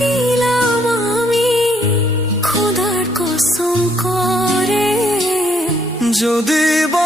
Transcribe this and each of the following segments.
দিলাম আমি খোদার কসম করে। যদি বলো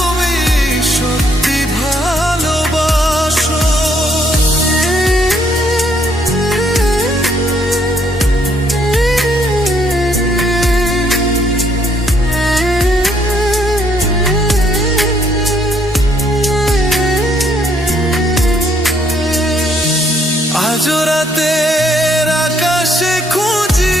আজ রাতের আকাশে খুঁজি।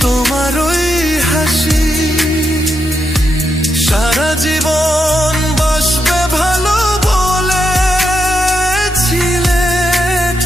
তোমার ওই হাসি সারা জীবন বাসবে ভালো বলেছিলে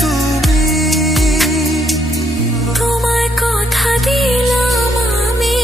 তুমি। তোমায় কথা দিলাম আমি।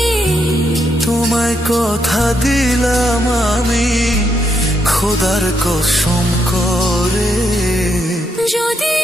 তোমায় কথা দিলাম আমি। খোদার কসম করে। যদি